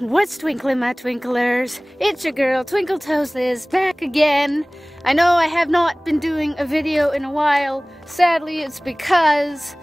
what's twinkling my twinklers? It's your girl Twinkle Toes Liz back again. I know I have not been doing a video in a while. Sadly, it's because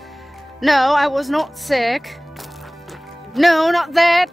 no, I was not sick. No, not that.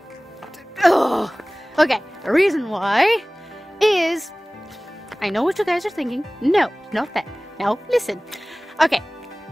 Oh, okay. The reason why is I know what you guys are thinking. No, not that. No, listen. Okay,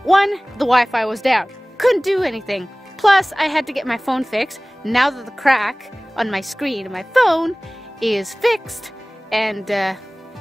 one, the Wi-Fi was down. Couldn't do anything. Plus, I had to get my phone fixed. Now that the crack on my screen my phone is fixed, and uh,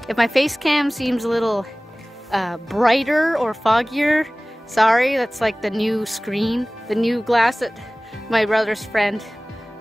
if my face cam seems a little uh, brighter or foggier, sorry, that's like the new screen, the new glass that my brother's friend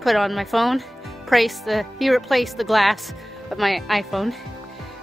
put on my phone. Price the he replaced the glass of my iPhone,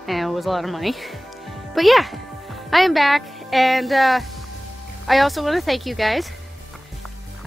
and it was a lot of money. But yeah, I am back, and uh, I also want to thank you guys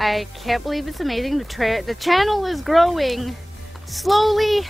I can't believe it's amazing. The, the channel is growing slowly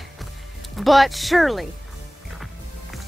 but surely.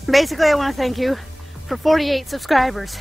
Basically, I want to thank you for 48 subscribers.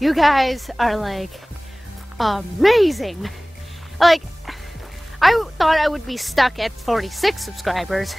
You guys are like amazing. Like, I thought I would be stuck at 46 subscribers,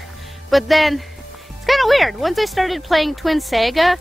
but then it's kind of weird. Once I started playing Twin Saga,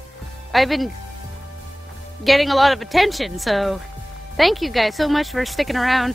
I've been getting a lot of attention, so thank you guys so much for sticking around,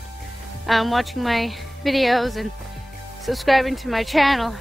um, watching my videos and subscribing to my channel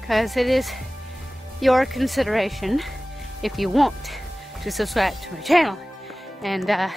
because it is your consideration if you want to subscribe to my channel. And uh,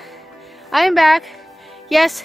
I am back. Yes,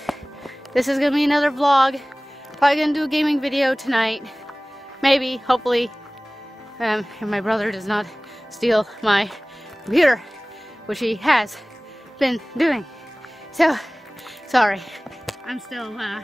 this is going to be another vlog. Probably going to do a gaming video tonight. Maybe, hopefully, um, if my brother does not steal my computer, which he has been doing. So, sorry. I'm still, uh,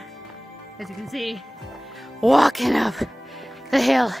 as you can see, walking up the hill.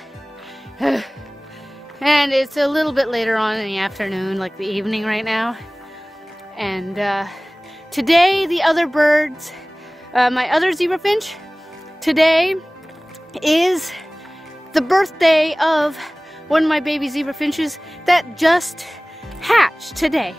and it's a little bit later on in the afternoon, like the evening right now. And uh, today, the other birds, uh, my other zebra finch, today is the birthday of one of my baby zebra finches that just hatched today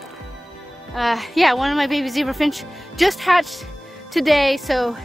uh, yeah, one of my baby zebra finch just hatched today. So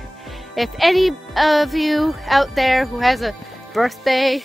if any of you out there who has a birthday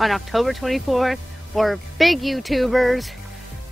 on October 24th or big YouTubers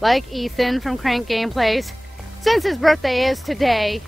like Ethan from Crank Gameplays, since his birthday is today,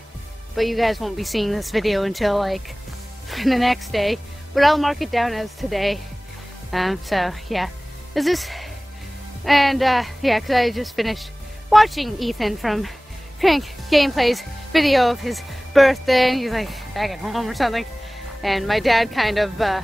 but you guys won't be seeing this video until like the next day, but I'll mark it down as today. Um, so yeah, this is, and uh, yeah, because I just finished watching Ethan from Crank Gameplays video of his birthday and he's like back at home or something. And my dad kind of uh,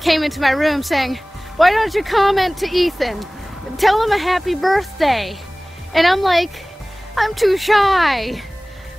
came into my room saying, why don't you comment to Ethan? Tell him a happy birthday. And I'm like, I'm too shy.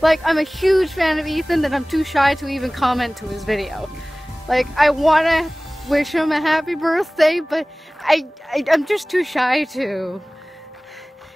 Like, I'm a huge fan of Ethan that I'm too shy to even comment to his video. Like, I want to wish him a happy birthday, but I, I, I'm just too shy to.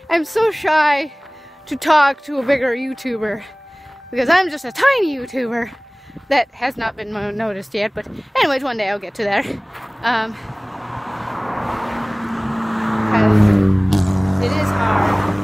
I'm so shy to talk to a bigger YouTuber because I'm just a tiny YouTuber that has not been noticed yet. But anyways, one day I'll get to that. Um, it is hard.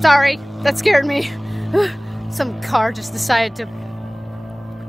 Sorry, that scared me. Some car just decided to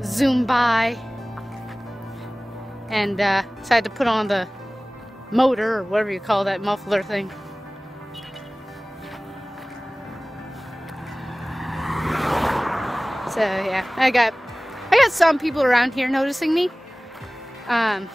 zoom by and uh, decided to put on the motor or whatever you call that muffler thing. So yeah, I got I got some people around here noticing me. Um,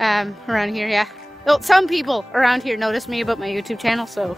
um, around here, yeah. Well, some people around here notice me about my YouTube channel, so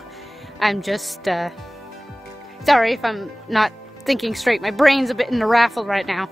I'm just uh, sorry if I'm not thinking straight. My brain's a bit in the raffle right now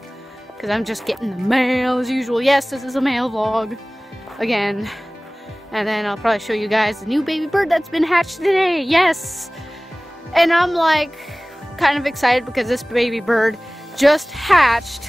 because I'm just getting the mail as usual. Yes, this is a mail vlog again. And then I'll probably show you guys the new baby bird that's been hatched today. Yes! And I'm like, kind of excited because this baby bird just hatched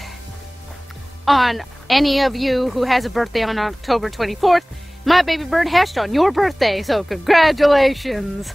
on any of you who has a birthday on October 24th. My baby bird hatched on your birthday, so congratulations.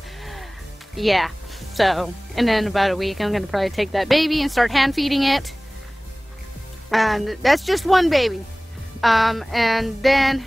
Yeah, so, and then about a week I'm going to probably take that baby and start hand feeding it. And that's just one baby. Um, and then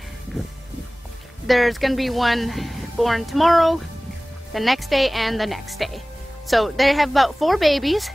there's going to be one born tomorrow, the next day, and the next day. So they have about four babies.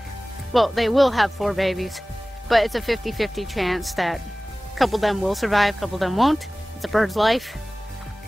Well, they will have four babies, but it's a 50-50 chance that a couple of them will survive, a couple of them won't. It's a bird's life.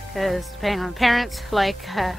Because depending on the parents, like uh,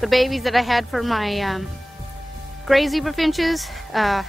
the babies that I had for my um, gray zebra finches, uh,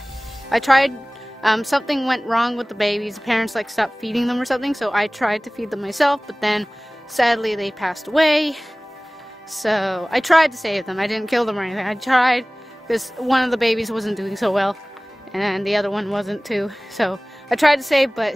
I tried, um, something went wrong with the babies. The parents like stopped feeding them or something, so I tried to feed them myself, but then sadly they passed away. So I tried to save them. I didn't kill them or anything. I tried because one of the babies wasn't doing so well and the other one wasn't too. So I tried to save, but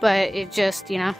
but it just, you know,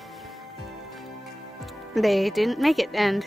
they didn't make it, and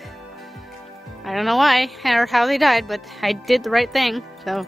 I don't know why or how they died, but I did the right thing. So,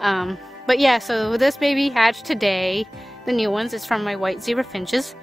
um, but yeah, so this baby hatched today. The new ones is from my white zebra finches.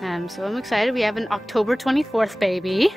Um, so I'm excited. We have an October 24th baby.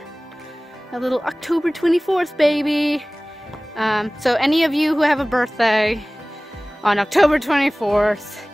A little October 24th baby. Um, so any of you who have a birthday on October 24th,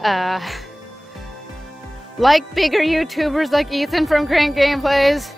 uh, like bigger YouTubers like Ethan from Crank Gameplays,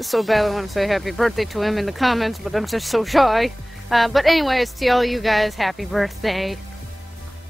so bad I want to say happy birthday to him in the comments, but I'm just so shy. Uh, but anyways, to all you guys, happy birthday.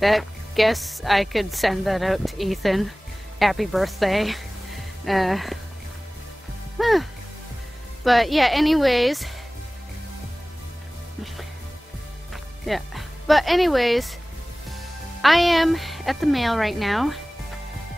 That guess I could send that out to Ethan. Happy birthday. Uh, huh. But yeah, anyways. Yeah. But anyways, I am at the mail right now.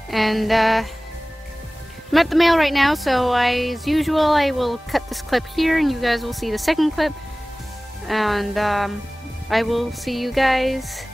And uh, I'm at the mail right now, so I, as usual, I will cut this clip here and you guys will see the second clip. And um, I will see you guys.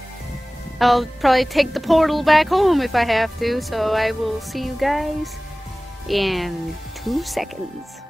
I'll probably take the portal back home if I have to, so I will see you guys in two seconds.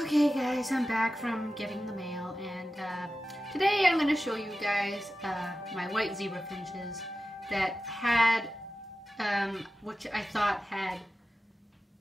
Okay guys, I'm back from getting the mail and uh, today I'm going to show you guys uh, my white zebra finches that had, um, which I thought had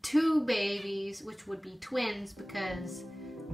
two babies, which would be twins because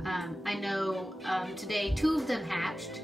um, I know um, today two of them hatched.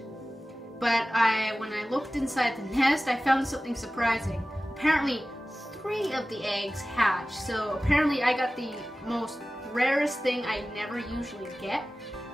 But I, when I looked inside the nest, I found something surprising. Apparently, three of the eggs hatched. So apparently I got the most rarest thing I never usually get,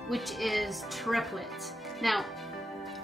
which is triplets. Now,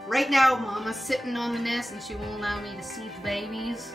right now, Mama's sitting on the nest and she won't allow me to see the babies.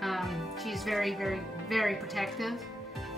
Um, she's very, very, very protective,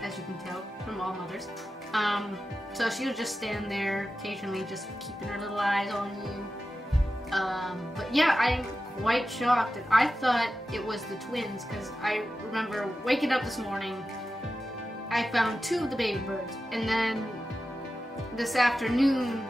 as you can tell from all mothers. Um, so she'll just stand there, occasionally just keeping her little eyes on you. Um, but yeah, I'm quite shocked. I thought it was the twins because I remember waking up this morning I found two of the baby birds. And then this afternoon,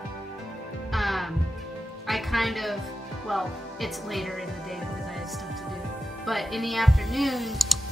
I kind of, well, it's later in the day because I had stuff to do. But in the afternoon,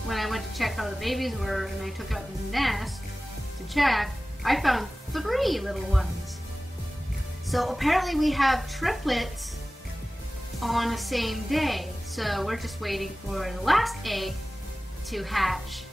when I went to check how the babies were and I took out the nest to check, I found three little ones. So apparently we have triplets on the same day. So we're just waiting for the last egg to hatch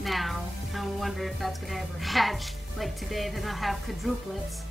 now. I wonder if that's going to ever hatch. Like today, then I'll have quadruplets.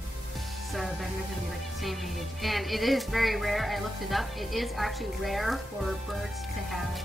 So going to be like the same age. And it is very rare. I looked it up. It is actually rare for birds to have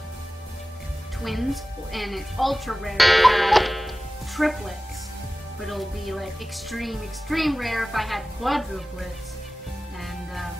twins. And it's ultra rare to have triplets. But it'll be like extreme, extreme rare if I had quadruplets. And, um,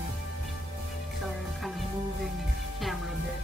sorry, I'm kind of moving the camera a bit.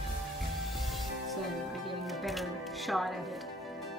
So I'm getting a better shot at it.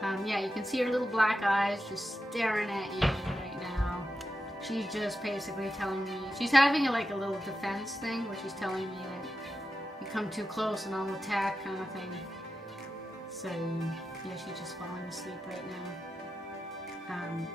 Um, yeah, you can see her little black eyes just staring at you. She's just basically telling me, she's having like a little defense thing where she's telling me that you come too close and I'll attack kind of thing. So, yeah, she's just falling asleep right now. Um,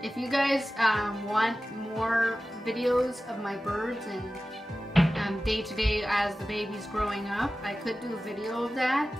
if you guys um, want more videos of my birds and um, day to day as the baby's growing up, I could do a video of that.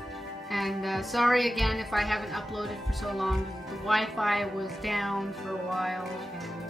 And uh, sorry again if I haven't uploaded for so long. The Wi-Fi was down for a while, and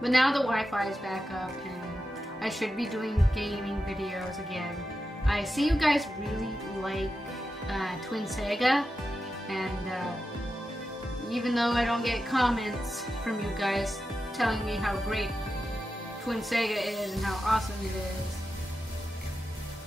but now the Wi-Fi is back up, and I should be doing gaming videos again. I see you guys really like uh, Twin Saga, and uh, even though I don't get comments from you guys telling me how great Twin Saga is and how awesome it is,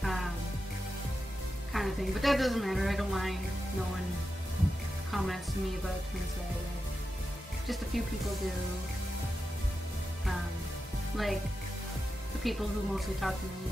um, kind of thing. But that doesn't matter. I don't mind. No one comments to me about Twin Saga. Just a few people do. Like the people who mostly talk to me.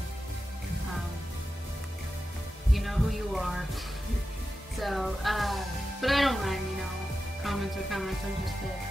Um, you know who you are. so uh, but I don't mind, you know, comments or comments. I'm just a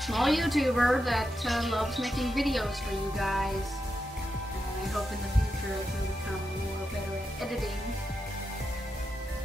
small YouTuber that uh, loves making videos for you guys. And I hope in the future I can become more better at editing.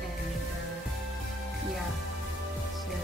And, uh, yeah. So,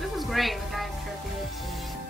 this is great. Like, I have triplets and...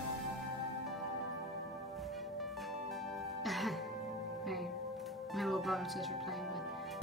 playing with.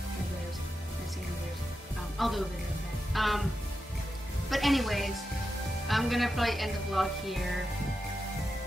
Um. Um, but anyways, I'm gonna probably end the vlog here.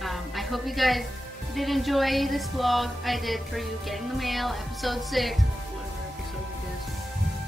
Um, I hope you guys did enjoy this vlog I did for you getting the mail, episode 6, whatever episode it is.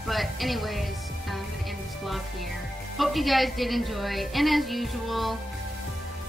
But anyways, I'm gonna end this vlog here. Hope you guys did enjoy, and as usual,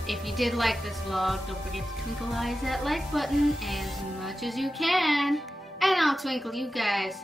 if you did like this vlog, don't forget to twinkleize that like button as much as you can. And I'll twinkle you guys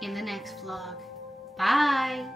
in the next vlog. Bye!